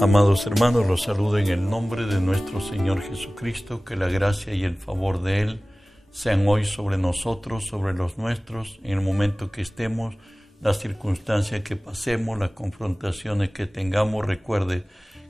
Amados hermanos, los saludo en el nombre de nuestro Señor Jesucristo, que la gracia y el favor de Él sean hoy sobre nosotros, sobre los nuestros, en el momento que estemos, las circunstancias que pasemos, las confrontaciones que tengamos. Recuerde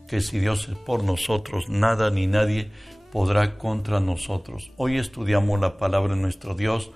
que si Dios es por nosotros, nada ni nadie podrá contra nosotros. Hoy estudiamos la palabra de nuestro Dios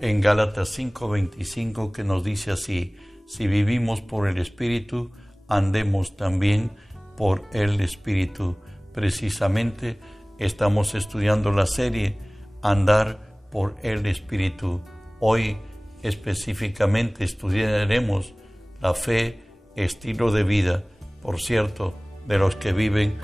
en Gálatas 5:25 que nos dice así, si vivimos por el Espíritu, andemos también por el Espíritu. Precisamente estamos estudiando la serie Andar por el Espíritu. Hoy específicamente estudiaremos la fe, estilo de vida, por cierto, de los que viven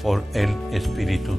por el Espíritu.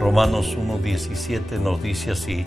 Romanos 1.17 nos dice así,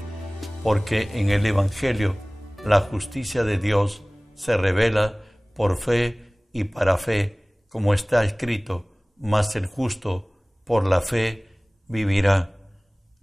porque en el Evangelio la justicia de Dios se revela por fe y para fe, como está escrito, mas el justo por la fe vivirá.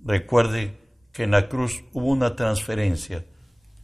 Recuerde que en la cruz hubo una transferencia.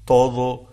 Todo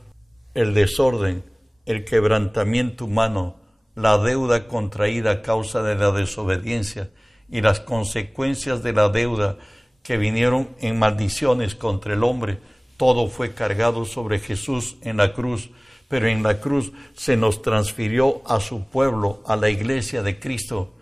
el desorden, el quebrantamiento humano, la deuda contraída a causa de la desobediencia y las consecuencias de la deuda que vinieron en maldiciones contra el hombre, todo fue cargado sobre Jesús en la cruz, pero en la cruz se nos transfirió a su pueblo, a la iglesia de Cristo,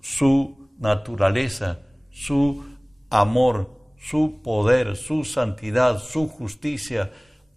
su naturaleza, su amor, su poder, su santidad, su justicia,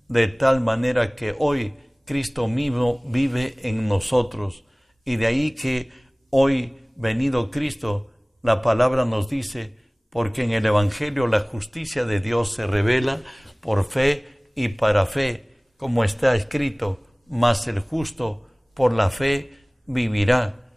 de tal manera que hoy Cristo mismo vive en nosotros. Y de ahí que hoy, venido Cristo, la palabra nos dice, porque en el Evangelio la justicia de Dios se revela por fe y para fe, como está escrito, mas el justo por la fe vivirá.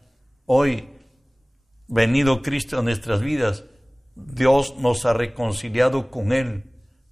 Hoy, venido Cristo a nuestras vidas, Dios nos ha reconciliado con Él.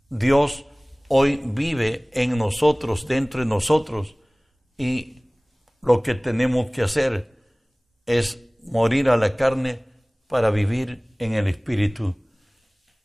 Dios hoy vive en nosotros, dentro de nosotros, y lo que tenemos que hacer es morir a la carne para vivir en el Espíritu.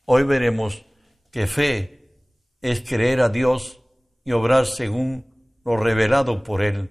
Hoy veremos que fe es creer a Dios y obrar según lo revelado por Él.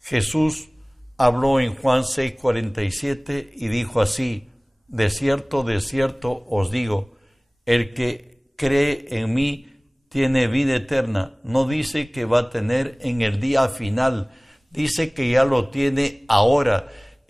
Jesús habló en Juan 6:47 y dijo así, de cierto, de cierto os digo, el que cree en mí tiene vida eterna. No dice que va a tener en el día final, dice que ya lo tiene ahora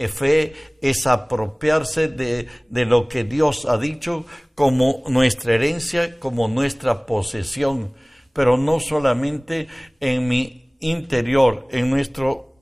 fe es apropiarse de, de, lo que Dios ha dicho como nuestra herencia, como nuestra posesión, pero no solamente en mi interior, en nuestro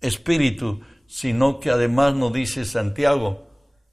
espíritu, sino que además nos dice Santiago,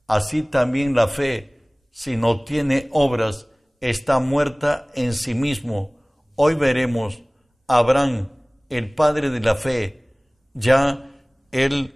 así también la fe, si no tiene obras, está muerta en sí mismo. Hoy veremos Abraham, el padre de la fe, ya él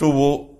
tuvo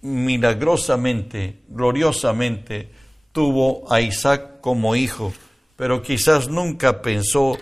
milagrosamente, gloriosamente, tuvo a Isaac como hijo, pero quizás nunca pensó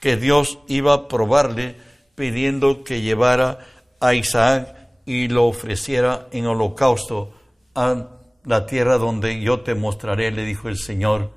que Dios iba a probarle pidiendo que llevara a Isaac y lo ofreciera en holocausto a la tierra donde yo te mostraré, le dijo el Señor.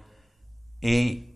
Y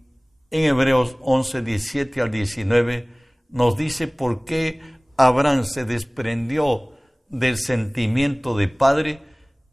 en Hebreos 11, 17 al 19 nos dice por qué Abraham se desprendió del sentimiento de padre,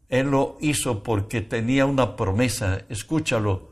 él lo hizo porque tenía una promesa. Escúchalo.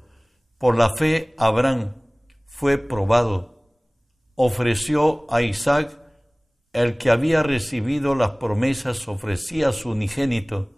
Por la fe Abraham fue probado. Ofreció a Isaac, el que había recibido las promesas, ofrecía a su unigénito,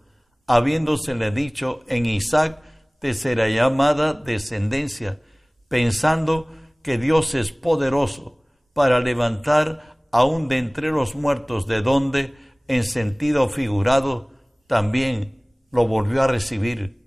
habiéndosele dicho, en Isaac te será llamada descendencia, pensando que Dios es poderoso para levantar aún de entre los muertos de donde en sentido figurado, también lo volvió a recibir.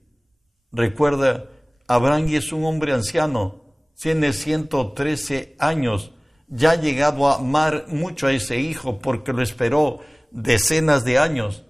Recuerda, Abraham es un hombre anciano, tiene 113 años, ya ha llegado a amar mucho a ese hijo porque lo esperó decenas de años.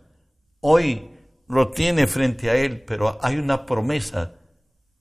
Hoy lo tiene frente a él, pero hay una promesa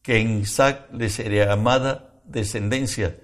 que en Isaac le sería amada descendencia.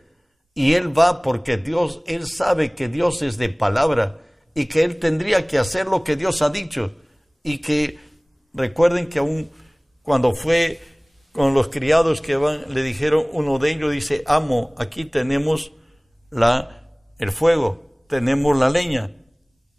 Y él va porque Dios, él sabe que Dios es de palabra y que él tendría que hacer lo que Dios ha dicho y que recuerden que aún cuando fue con los criados que van, le dijeron, uno de ellos dice, amo, aquí tenemos la el fuego, tenemos la leña.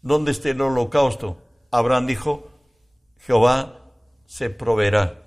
¿Dónde está el holocausto? Abraham dijo, Jehová se proveerá.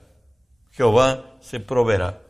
Jehová se proveerá.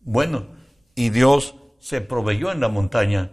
Bueno, y Dios se proveyó en la montaña.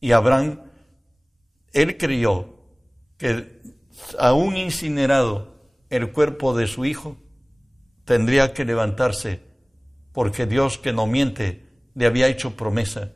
Y Abraham, él creyó que aún incinerado el cuerpo de su hijo, tendría que levantarse, porque Dios que no miente le había hecho promesa.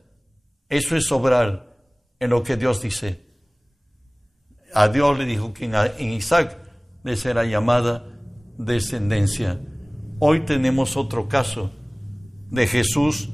Eso es obrar en lo que Dios dice. A Dios le dijo que en Isaac le será llamada descendencia. Hoy tenemos otro caso de Jesús.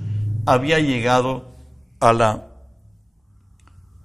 Había llegado a la,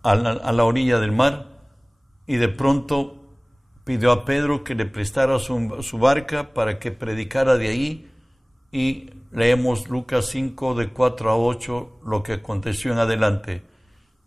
a la, a la orilla del mar y de pronto pidió a Pedro que le prestara su, barca para que predicara de ahí y leemos Lucas 5 de 4 a 8 lo que aconteció en adelante.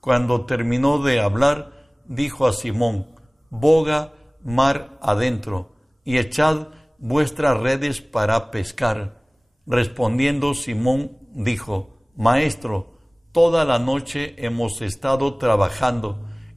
Cuando terminó de hablar, dijo a Simón, boga mar adentro y echad vuestras redes para pescar. Respondiendo Simón dijo, Maestro, toda la noche hemos estado trabajando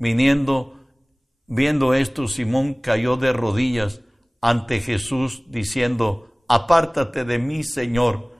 Viniendo Viendo esto, Simón cayó de rodillas ante Jesús, diciendo, Apártate de mí, Señor,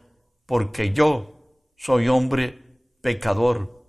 porque yo soy hombre pecador.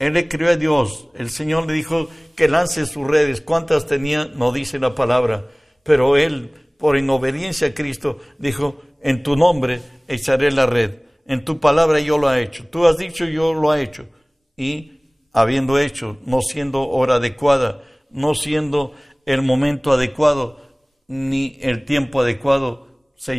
Él le crió a Dios. El Señor le dijo que lance sus redes. ¿Cuántas tenía? No dice la palabra. Pero él, por en obediencia a Cristo, dijo, en tu nombre echaré la red. En tu palabra yo lo he hecho. Tú has dicho, yo lo he hecho. Y habiendo hecho, no siendo hora adecuada, no siendo el momento adecuado ni el tiempo adecuado, se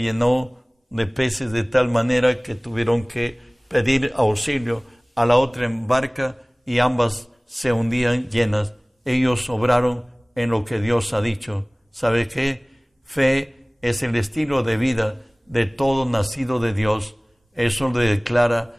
llenó de peces de tal manera que tuvieron que pedir auxilio a la otra barca y ambas se hundían llenas. Ellos obraron en lo que Dios ha dicho. ¿Sabe qué? Fe es el estilo de vida de todo nacido de Dios. Eso le declara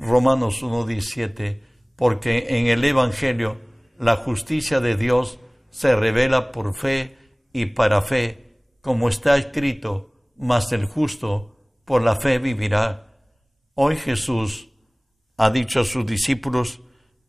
Romanos 1.17, porque en el Evangelio la justicia de Dios se revela por fe y para fe, como está escrito, mas el justo por la fe vivirá. Hoy Jesús ha dicho a sus discípulos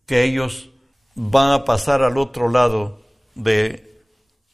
que ellos van a pasar al otro lado de,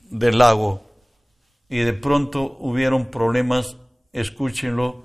del lago y de pronto hubieron problemas, escúchenlo,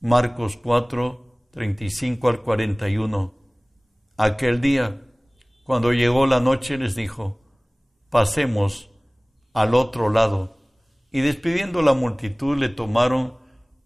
Marcos 4, 35 al 41. Aquel día cuando llegó la noche les dijo, pasemos al otro lado. Y despidiendo la multitud le tomaron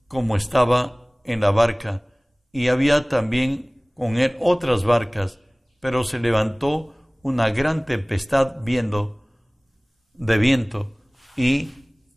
como estaba en la barca. Y había también con él otras barcas, pero se levantó una gran tempestad viendo de viento y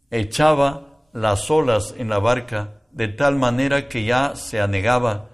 echaba las olas en la barca de tal manera que ya se anegaba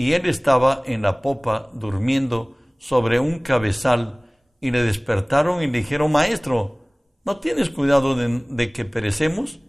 y él estaba en la popa durmiendo sobre un cabezal y le despertaron y le dijeron, Maestro, ¿no tienes cuidado de, que perecemos?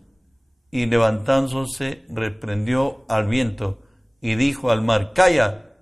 Y levantándose reprendió al viento y dijo al mar, Calla,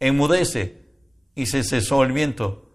enmudece. Y se cesó el viento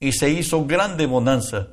y se hizo grande bonanza.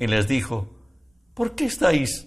Y les dijo, ¿por qué estáis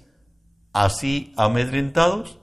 así amedrentados?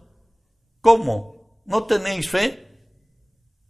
¿Cómo? ¿No tenéis fe?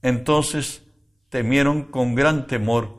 Entonces temieron con gran temor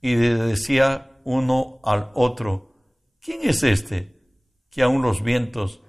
y decía uno al otro, ¿quién es este que aun los vientos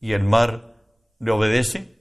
y el mar le obedecen?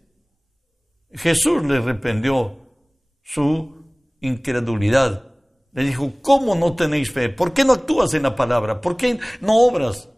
Jesús le reprendió su incredulidad. Le dijo, ¿cómo no tenéis fe? ¿Por qué no actúas en la palabra? ¿Por qué no obras?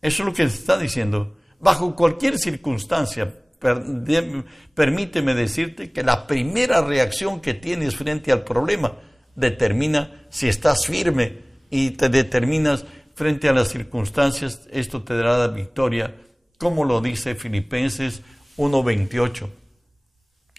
Eso es lo que está diciendo. Bajo cualquier circunstancia, permíteme decirte que la primera reacción que tienes frente al problema determina si estás firme y te determinas frente a las circunstancias, esto te dará la victoria, como lo dice Filipenses 1.28.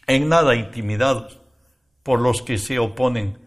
En nada intimidados por los que se oponen,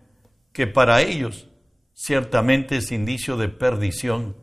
que para ellos ciertamente es indicio de perdición,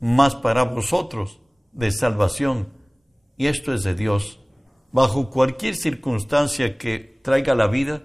más para vosotros de salvación. Y esto es de Dios. Bajo cualquier circunstancia que traiga la vida,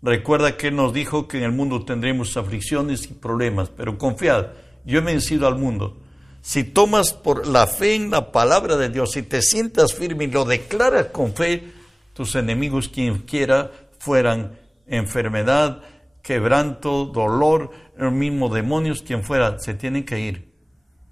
recuerda que Él nos dijo que en el mundo tendremos aflicciones y problemas, pero confiad, yo he vencido al mundo. Si tomas por la fe en la palabra de Dios y te sientas firme y lo declaras con fe, tus enemigos, quien quiera, fueran enfermedad, quebranto, dolor, los mismos demonios, quien fuera, se tienen que ir.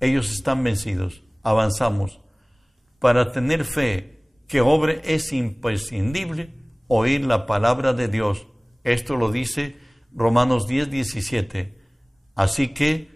Ellos están vencidos. Avanzamos. Para tener fe que obre es imprescindible oír la palabra de Dios. Esto lo dice Romanos 10, 17. Así que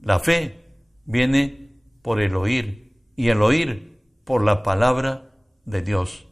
la fe viene por el oír y el oír por la palabra de Dios.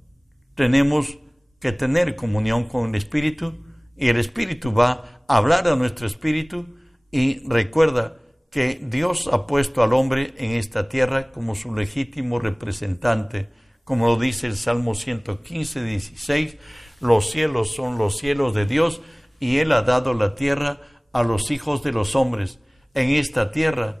Tenemos que tener comunión con el Espíritu y el Espíritu va a hablar a nuestro Espíritu y recuerda que Dios ha puesto al hombre en esta tierra como su legítimo representante, como lo dice el Salmo 115, 16, los cielos son los cielos de Dios y Él ha dado la tierra a los hijos de los hombres. En esta tierra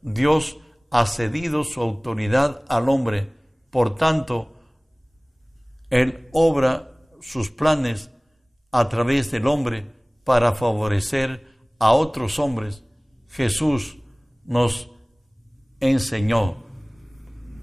Dios ha cedido su autoridad al hombre, por tanto, Él obra sus planes a través del hombre para favorecer a otros hombres. Jesús nos enseñó.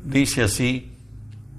Dice así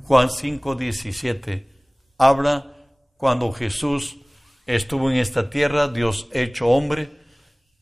Juan 5, 17. Habla cuando Jesús estuvo en esta tierra, Dios hecho hombre,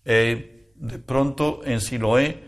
eh, de pronto en Siloé,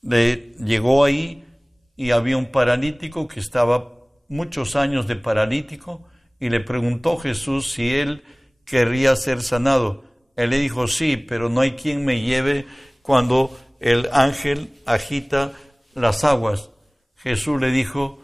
llegó ahí y había un paralítico que estaba muchos años de paralítico y le preguntó Jesús si él querría ser sanado. Él le dijo, sí, pero no hay quien me lleve cuando el ángel agita las aguas. Jesús le dijo,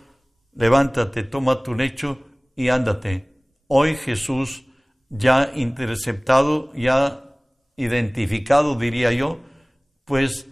levántate, toma tu lecho y ándate. Hoy Jesús ya interceptado, ya identificado, diría yo, pues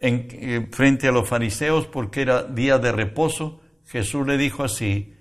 en, eh, frente a los fariseos, porque era día de reposo, Jesús le dijo así,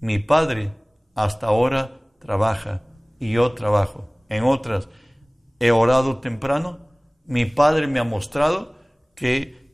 mi Padre hasta ahora trabaja y yo trabajo. En otras, he orado temprano, mi Padre me ha mostrado que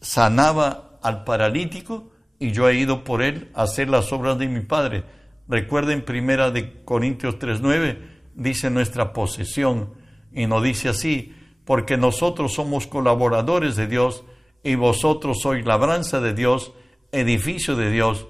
sanaba al paralítico y yo he ido por él a hacer las obras de mi Padre. Recuerden primera de Corintios 3:9 dice nuestra posesión y no dice así, porque nosotros somos colaboradores de Dios y vosotros sois labranza de Dios, edificio de Dios.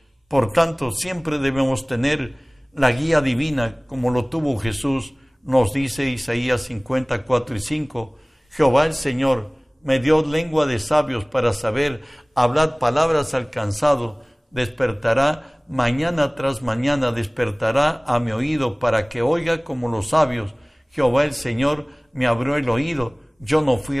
Por tanto, siempre debemos tener la guía divina como lo tuvo Jesús, nos dice Isaías 54 y 5. Jehová el Señor me dio lengua de sabios para saber hablar palabras al cansado, despertará mañana tras mañana, despertará a mi oído para que oiga como los sabios. Jehová el Señor me abrió el oído, yo no fui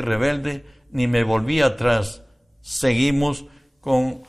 rebelde ni me volví atrás. Seguimos con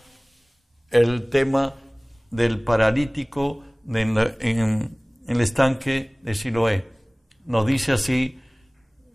el tema del paralítico en, el estanque de Siloé. Nos dice así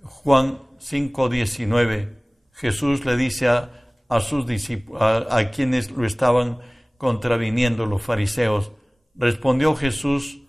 Juan 5:19. Jesús le dice a, a sus discípulos, a, quienes lo estaban contraviniendo los fariseos, respondió Jesús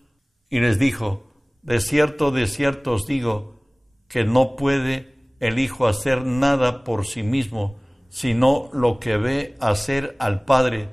y les dijo, de cierto, de cierto os digo, que no puede el Hijo hacer nada por sí mismo, sino lo que ve hacer al Padre,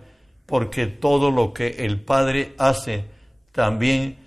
porque todo lo que el Padre hace, también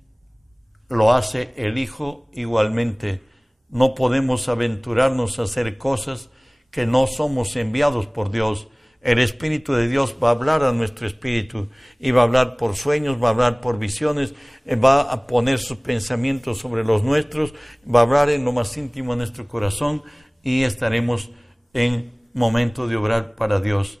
lo hace el Hijo igualmente. No podemos aventurarnos a hacer cosas que no somos enviados por Dios. El Espíritu de Dios va a hablar a nuestro espíritu y va a hablar por sueños, va a hablar por visiones, eh, va a poner sus pensamientos sobre los nuestros, va a hablar en lo más íntimo de nuestro corazón y estaremos en momento de obrar para Dios.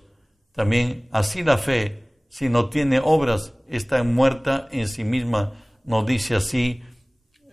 También así la fe si no tiene obras, está muerta en sí misma. Nos dice así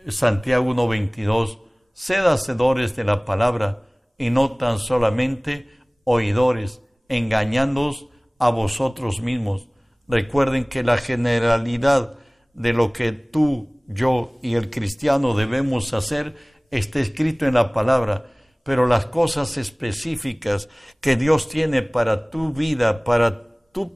Santiago 1.22, sed hacedores de la palabra y no tan solamente oidores, engañándoos a vosotros mismos. Recuerden que la generalidad de lo que tú, yo y el cristiano debemos hacer está escrito en la palabra, pero las cosas específicas que Dios tiene para tu vida, para tu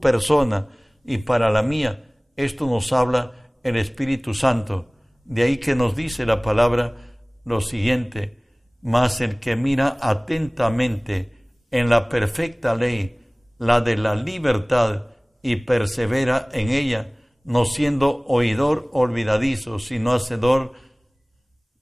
persona y para la mía. Esto nos habla el Espíritu Santo. De ahí que nos dice la palabra, lo siguiente, mas el que mira atentamente en la perfecta ley, la de la libertad, y persevera en ella, no siendo oidor olvidadizo, sino hacedor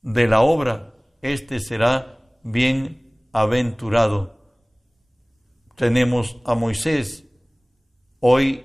de la obra, éste será bienaventurado. Tenemos a Moisés hoy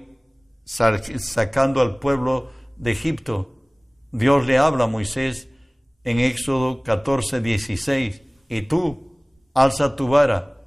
sacando al pueblo de Egipto. Dios le habla a Moisés en Éxodo 14, 16. Y tú, alza tu vara,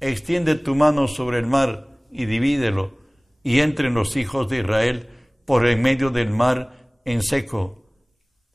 extiende tu mano sobre el mar y divídelo, y entren los hijos de Israel por en medio del mar en seco.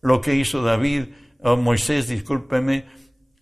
Lo que hizo David, o Moisés, discúlpeme,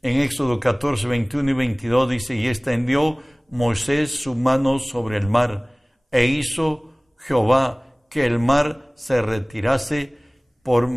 en Éxodo 14, 21 y 22 dice, y extendió Moisés su mano sobre el mar, e hizo Jehová que el mar se retirase por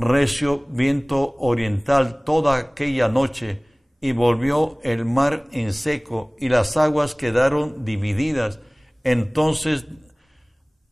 recio viento oriental toda aquella noche, y volvió el mar en seco, y las aguas quedaron divididas. Entonces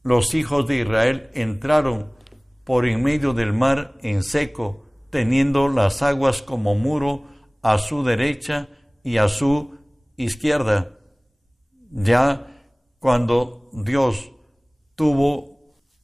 los hijos de Israel entraron por en medio del mar en seco, teniendo las aguas como muro a su derecha y a su izquierda. Ya cuando Dios tuvo,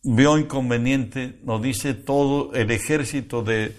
vio inconveniente, nos dice todo el ejército de,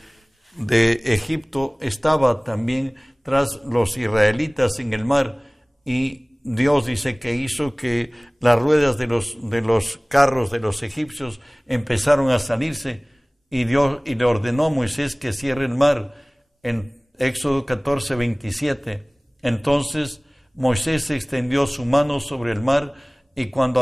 de Egipto estaba también tras los israelitas en el mar y Dios dice que hizo que las ruedas de los, de los carros de los egipcios empezaron a salirse y Dios y le ordenó a Moisés que cierre el mar en Éxodo 14, 27. Entonces Moisés extendió su mano sobre el mar y cuando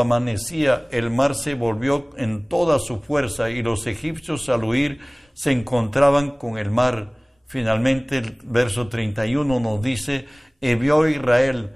amanecía el mar se volvió en toda su fuerza y los egipcios al huir se encontraban con el mar. Finalmente el verso 31 nos dice, y vio Israel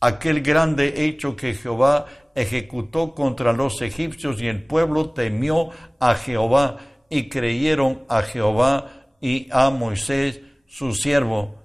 aquel grande hecho que Jehová ejecutó contra los egipcios y el pueblo temió a Jehová y creyeron a Jehová y a Moisés su siervo.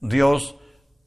Dios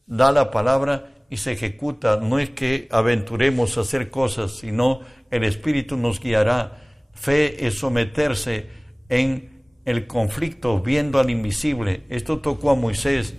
da la palabra y se ejecuta. No es que aventuremos a hacer cosas, sino el Espíritu nos guiará. Fe es someterse en el conflicto viendo al invisible. Esto tocó a Moisés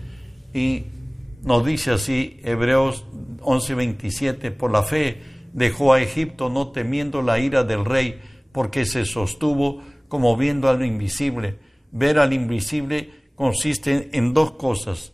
y nos dice así Hebreos 11:27, por la fe dejó a Egipto no temiendo la ira del rey, porque se sostuvo como viendo al invisible. Ver al invisible consiste en dos cosas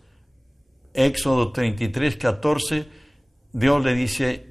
Éxodo 33, 14, Dios le dice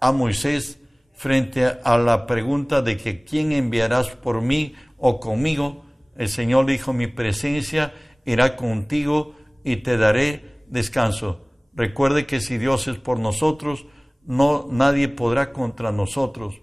a Moisés frente a la pregunta de que quién enviarás por mí o conmigo, el Señor dijo, mi presencia irá contigo y te daré descanso. Recuerde que si Dios es por nosotros, no nadie podrá contra nosotros,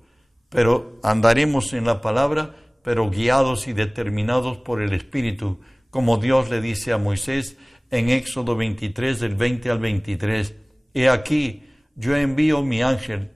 pero andaremos en la palabra, pero guiados y determinados por el Espíritu, como Dios le dice a Moisés, en Éxodo 23 del 20 al 23, He aquí, yo envío mi ángel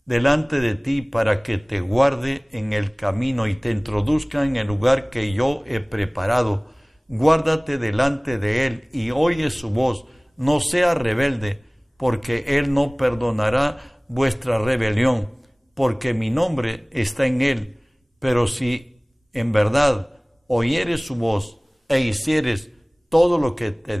delante de ti para que te guarde en el camino y te introduzca en el lugar que yo he preparado. Guárdate delante de él y oye su voz, no sea rebelde, porque él no perdonará vuestra rebelión, porque mi nombre está en él. Pero si en verdad oyeres su voz e hicieres todo lo que te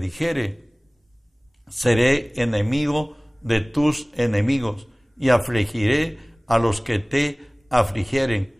dijere, seré enemigo de tus enemigos y afligiré a los que te afligieren,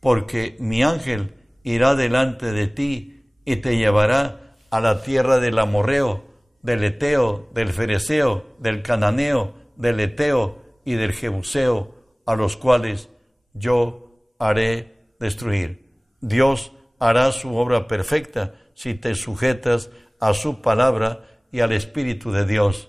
porque mi ángel irá delante de ti y te llevará a la tierra del amorreo, del eteo, del fereceo, del cananeo, del eteo y del jebuseo, a los cuales yo haré destruir. Dios hará su obra perfecta si te sujetas a su palabra y al Espíritu de Dios.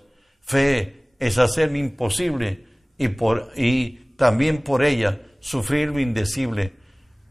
Fe es hacer lo imposible y, por, y también por ella sufrir lo indecible,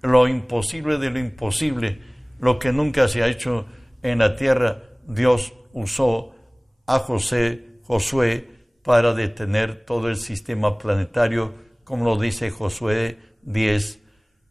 lo imposible de lo imposible, lo que nunca se ha hecho en la tierra, Dios usó a José, Josué, para detener todo el sistema planetario, como lo dice Josué 10.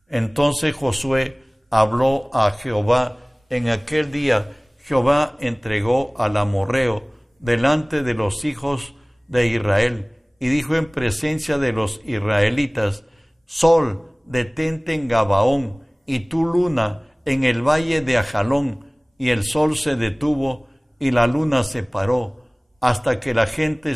Entonces Josué habló a Jehová en aquel día Jehová entregó al amorreo delante de los hijos de Israel y dijo en presencia de los israelitas, Sol, detente en Gabaón y tu luna en el valle de Ajalón, y el sol se detuvo y la luna se paró, hasta que la gente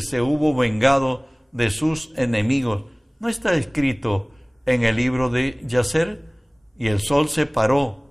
se hubo vengado de sus enemigos. ¿No está escrito en el libro de Yacer? Y el sol se paró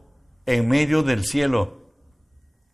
en medio del cielo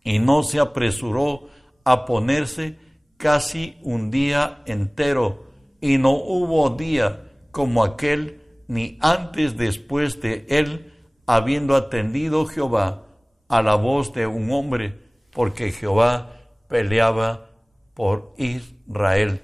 y no se apresuró a ponerse casi un día entero, y no hubo día como aquel, ni antes después de él, habiendo atendido Jehová a la voz de un hombre, porque Jehová peleaba por Israel.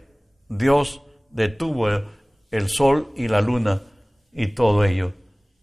Dios detuvo el sol y la luna y todo ello.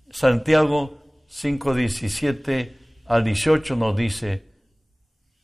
Santiago 5:17 al 18 nos dice,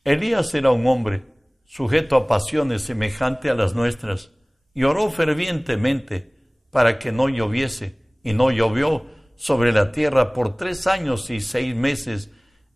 Elías era un hombre sujeto a pasiones semejantes a las nuestras, y oró fervientemente para que no lloviese, y no llovió sobre la tierra por tres años y seis meses,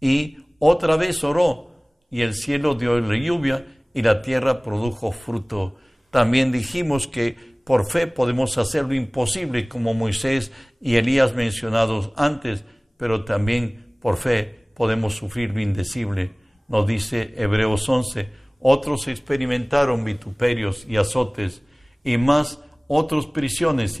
y otra vez oró, y el cielo dio la lluvia, y la tierra produjo fruto. También dijimos que por fe podemos hacer lo imposible, como Moisés y Elías mencionados antes, pero también por fe podemos sufrir lo indecible. Nos dice Hebreos 11, otros experimentaron vituperios y azotes, y más otros prisiones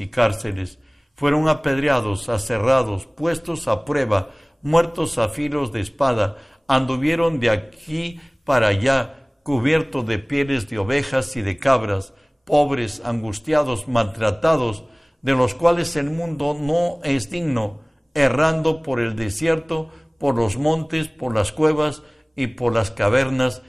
y cárceles. Fueron apedreados, aserrados, puestos a prueba, muertos a filos de espada, anduvieron de aquí para allá, cubiertos de pieles de ovejas y de cabras, pobres, angustiados, maltratados, de los cuales el mundo no es digno, errando por el desierto, por los montes, por las cuevas y por las cavernas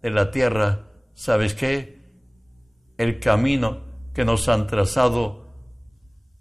de la tierra. ¿Sabes qué? El camino que nos han trazado,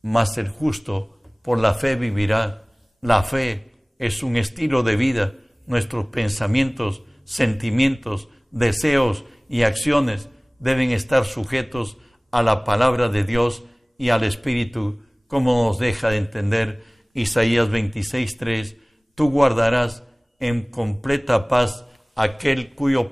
más el justo por la fe vivirá. La fe es un estilo de vida. Nuestros pensamientos, sentimientos, deseos y acciones deben estar sujetos a la palabra de Dios y al Espíritu, como nos deja de entender Isaías 26.3, tú guardarás en completa paz aquel cuyo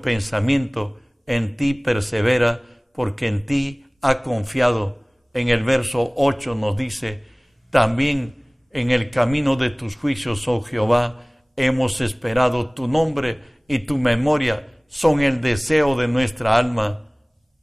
pensamiento en ti persevera, porque en ti ha confiado. En el verso 8 nos dice, también en el camino de tus juicios, oh Jehová, hemos esperado tu nombre y tu memoria son el deseo de nuestra alma.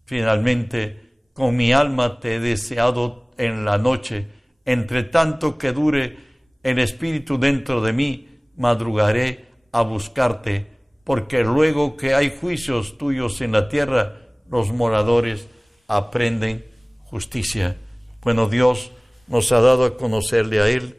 Finalmente, con mi alma te he deseado en la noche, entre tanto que dure el Espíritu dentro de mí, madrugaré a buscarte porque luego que hay juicios tuyos en la tierra, los moradores aprenden justicia. Bueno, Dios nos ha dado a conocerle a Él.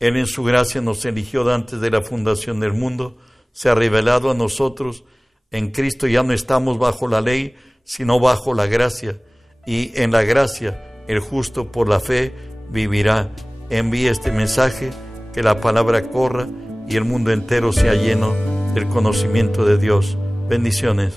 Él en su gracia nos eligió antes de la fundación del mundo, se ha revelado a nosotros. En Cristo ya no estamos bajo la ley, sino bajo la gracia. Y en la gracia, el justo por la fe vivirá. Envíe este mensaje, que la palabra corra y el mundo entero sea lleno del conocimiento de Dios. Bendiciones.